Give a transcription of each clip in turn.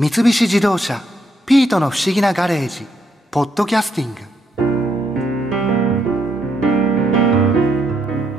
三菱自動車「ピートの不思議なガレージ」「ポッドキャスティング」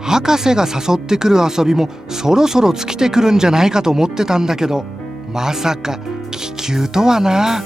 博士が誘ってくる遊びもそろそろ尽きてくるんじゃないかと思ってたんだけどまさか気球とはな。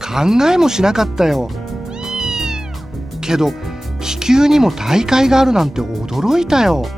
考えもしなかったよ。けど気球にも大会があるなんて驚いたよ。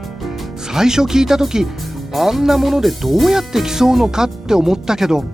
最初聞いた時あんなものでどうやって競うのかって思ったけど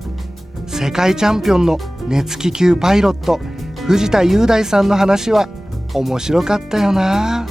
世界チャンピオンの熱気球パイロット藤田雄大さんの話は面白かったよな。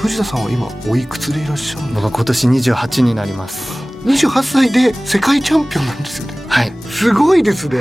藤田さんは今おいくつでいらっしゃるの？僕は今年28になります。28歳で世界チャンピオンなんですよね。はい。すごいですね、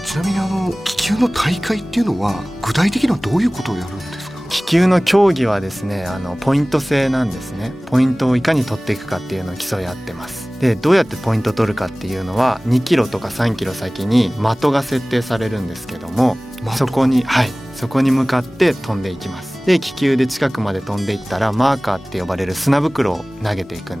ちなみにあの気球の大会っていうのは具体的にはどういうことをやるんですか？気球の競技はですねあのポイント制なんですね。ポイントをいかに取っていくかっていうのを競い合ってます。でどうやってポイント取るかっていうのは2キロとか3キロ先に的が設定されるんですけども的？そこにはい。そこに向かって飛んでいきます。で気球で近くまで飛んでいったらマーカーって呼ばれる砂袋を投げていくん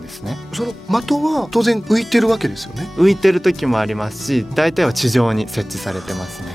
ですね。その的は当然浮いてるわけですよね？浮いてる時もありますし大体は地上に設置されてますね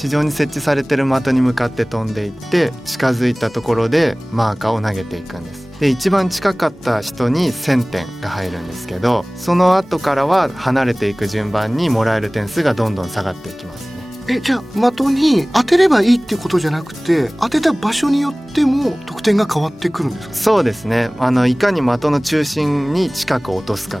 地上に設置されてる的に向かって飛んでいって近づいたところでマーカーを投げていくんです。で一番近かった人に1000点が入るんですけどその後からは離れていく順番にもらえる点数がどんどん下がっていきますね。えじゃあ的に当てればいいっていうことじゃなくて当てた場所によっても得点が変わってくるんですか？そうですね。あのいかに的の中心に近く落とすかっ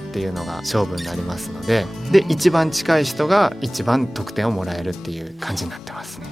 ていうのが勝負になりますので。で一番近い人が一番得点をもらえるっていう感じになってますね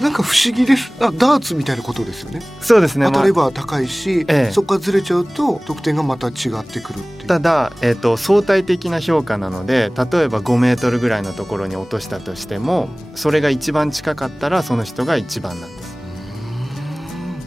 なんか不思議です。あダーツみたいなことですよね。そうですね。当たれば高いし、ええ。そこからずれちゃうと得点がまた違ってくるってただ、えー、と相対的な評価なので例えば5メートルぐらいのところに落としたとしてもそれが一番近かったらその人が一番なんです。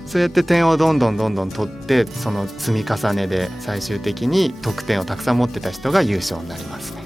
そうやって点をどんどんどんどん取ってその積み重ねで最終的に得点をたくさん持ってた人が優勝になりますね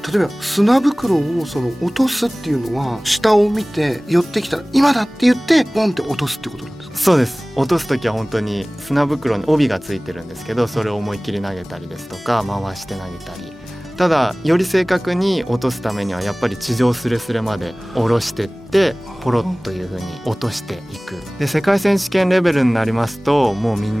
例えば砂袋をその落とすっていうのは下を見て寄ってきたら今だって言ってポンって落とすってことなんですか？そうです。落とす時は本当に砂袋に帯がついてるんですけどそれを思いっきり投げたりですとか回して投げたり。ただより正確に落とすためにはやっぱり地上すれすれまで下ろしてってポロッという風に落としていく。で世界選手権レベルになりますともうみん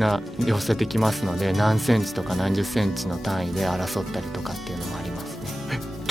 な寄せてきますので何センチとか何十センチの単位で争ったりとかっていうのもあります。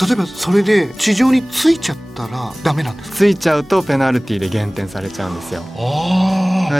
例えばそれで地上についちゃったらダメなんですか？ついちゃうとペナルティで減点されちゃうんですよ。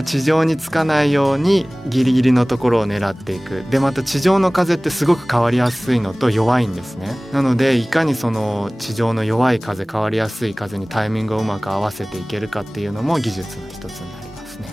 地上につかないようにギリギリのところを狙っていく。でまた地上の風ってすごく変わりやすいのと弱いんですね。なのでいかにその地上の弱い風変わりやすい風にタイミングをうまく合わせていけるかっていうのも技術の一つになりますね。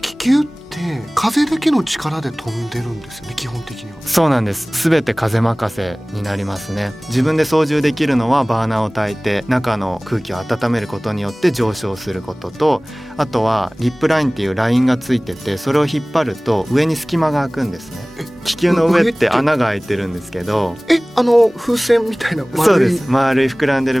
気球って風だけの力で飛んでるんですよね基本的には。そうなんです。全て風任せになりますね。自分で操縦できるのはバーナーを焚いて中の空気を温めることによって上昇することとあとはリップラインっていうラインがついててそれを引っ張ると上に隙間が開くんですね。え気球の上ってて？穴が開いてるんですけどえあの風船みたいなそうです。丸い膨らんでる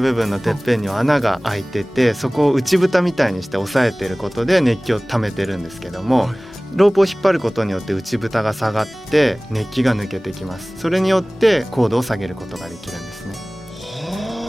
部分のてっぺんには穴が開いててそこを内蓋みたいにして押さえてることで熱気を溜めてるんですけども、はいロープを引っ張ることによって内蓋が下がって熱気が抜けてきます。それによって高度を下げることができるんですね。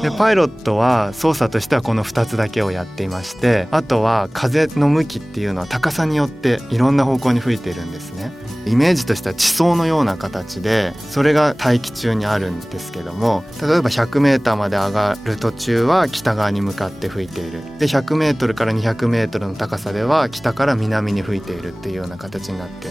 でパイロットは操作としてはこの2つだけをやっていましてあとは風の向きっていうのは高さによっていろんな方向に吹いているんですね。イメージとしては地層のような形でそれが大気中にあるんですけども例えば 100m まで上がる途中は北側に向かって吹いている。で 100m から 200m の高さでは北から南に吹いているっていうような形になって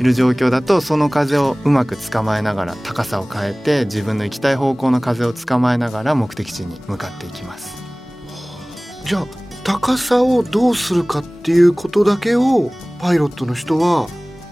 いる状況だとその風をうまく捕まえながら高さを変えて自分の行きたい方向の風を捕まえながら目的地に向かっていきます。じゃあ高さをどうするかっていうことだけをパイロットの人は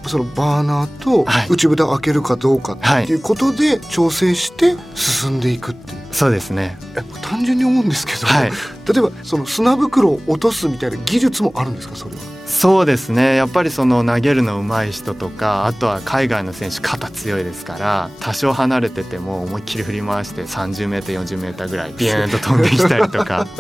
そのバーナーとはい。内蓋を開けるかどうかっていうことで調整して進んでいくっていう、そうですね。え単純に思うんですけど、はい。例えばその砂袋を落とすみたいな技術もあるんですかそれは？そうですね。やっぱりその投げるの上手い人とかあとは海外の選手肩強いですから多少離れてても思いっきり振り回して 30m40m ぐらいビューンと飛んできたりとか。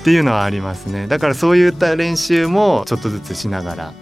っていうのはありますね。だからそういった練習もちょっとずつしながら。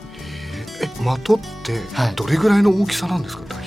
え的ってはい。どれぐらいの大きさなんですか？大体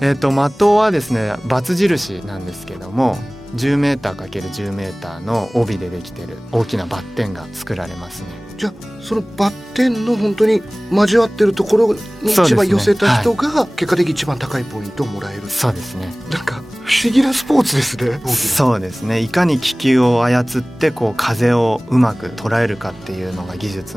えっ、と的はですね印なんですけども 10m×10m の帯でできてる大きなバッテンが作られますね。じゃあそのバッテンの本当に交わってるところに一番寄せた人が結果的に一番高いポイントをもらえる。そうですね。なんか不思議なスポーツですねそうですね。いかに気球を操ってこう風をうまく捉えるかっていうのが技術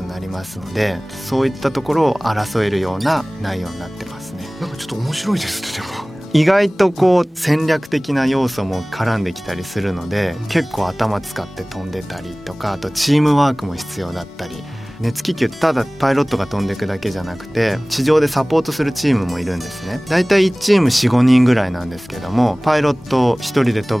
になりますのでそういったところを争えるような内容になってますね。なんかちょっと面白いですねでも。意外とこう戦略的な要素も絡んできたりするので結構頭使って飛んでたりとかあとチームワークも必要だったり熱気球ただパイロットが飛んでいくだけじゃなくて地上でサポートするチームもいるんですね。だいたい1チーム45人ぐらいなんですけどもパイロット1人で飛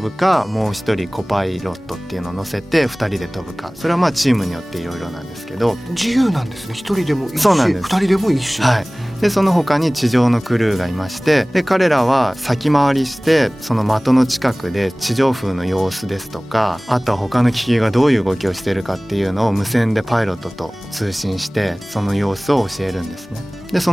ぶかもう1人コパイロットっていうのを乗せて2人で飛ぶか。それはまあチームによっていろいろなんですけど。自由なんですね。1人でもいいしそうなんです。2人でもいいし、はい、でその他に地上のクルーがいましてで彼らは先回りしてその的の近くで地上風の様子ですとかあとは他の気球がどういう動きをしているかっていうのを無線でパイロットと通信してその様子を教えるんですね。でそ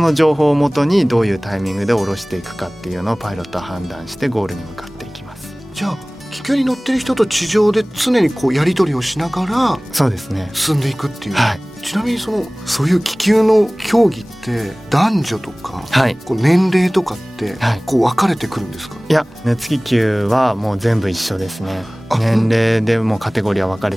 の情報をもとにどういうタイミングで下ろしていくかっていうのをパイロットは判断してゴールに向かっていきます。じゃあ気球に乗ってる人と地上で常にこうやり取りをしながらそうですね進んでいくっていう、はいちなみにそのそういう気球の競技って男女とか、はい。こう年齢とかってはい。こう分かれてくるんですか、いや熱気球はもう全部一緒ですね。あ年齢でもカテゴリーは分かれ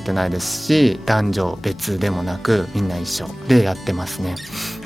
てないですし男女別でもなくみんな一緒でやってますね。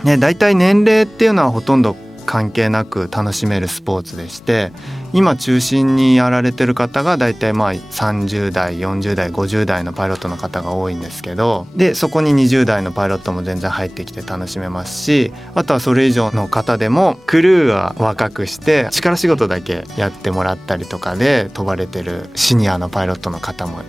ね大体年齢っていうのはほとんど関係なく楽しめるスポーツでして今中心にやられてる方が大体まあ30代40代50代のパイロットの方が多いんですけどでそこに20代のパイロットも全然入ってきて楽しめますしあとはそれ以上の方でもクルーは若くして力仕事だけやってもらったりとかで飛ばれてるシニアのパイロットの方も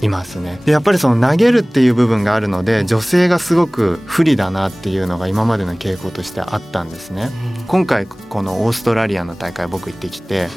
いますね。でやっぱりその投げるっていう部分があるので女性がすごく不利だなっていうのが今までの傾向としてあったんですね。今回このオーストラリアの大会僕行ってきて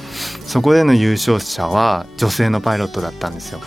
そこでの優勝者は女性のパイロットだったんですよ。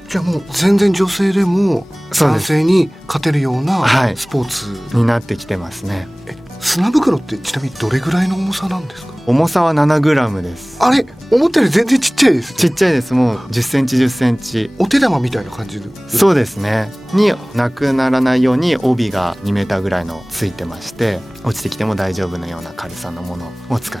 じゃあもう全然女性でも男性に勝てるようなはいスポーツ、になってきてますね。え砂袋ってちなみにどれぐらいの重さなんですか？重さは7グラムです。あれ？思ったより全然ちっちゃいですねちっちゃいです。もう10センチ10センチ。お手玉みたいな感じでそうですね。になくならないように帯が2メーターぐらいのついてまして、落ちてきても大丈夫なような軽さのものを使っ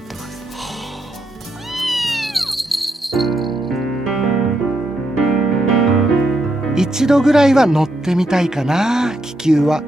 てます。一度ぐらいは乗ってみたいかな気球は。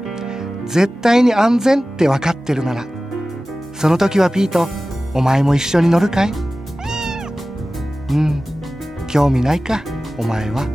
絶対に安全って分かってるなら。その時はピートお前も一緒に乗るかい？うん。興味ないかお前は。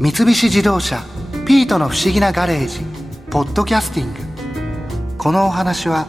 三菱自動車ピートの不思議なガレージポッドキャスティング。このお話は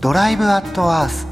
ドライブアットアース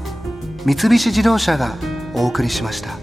三菱自動車がお送りしました。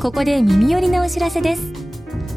ここで耳寄りなお知らせです。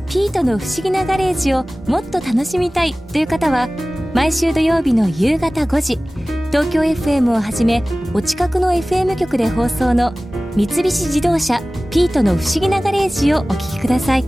ピートの不思議なガレージをもっと楽しみたいという方は毎週土曜日の夕方5時東京 FM をはじめお近くの FM 局で放送の三菱自動車ピートの不思議なガレージをお聞きください。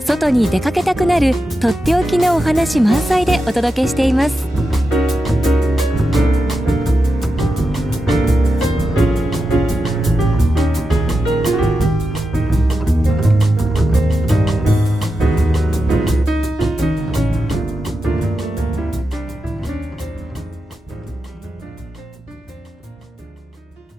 外に出かけたくなるとっておきのお話満載でお届けしています。